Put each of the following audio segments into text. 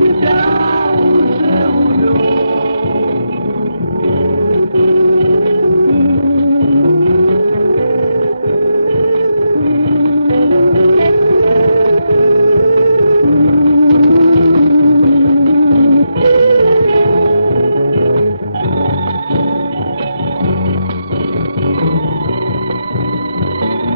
Yeah.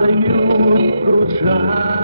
радою и.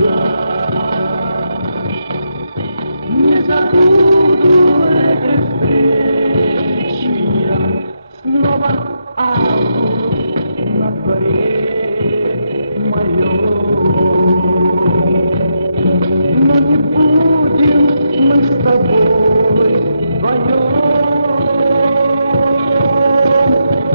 Thank you.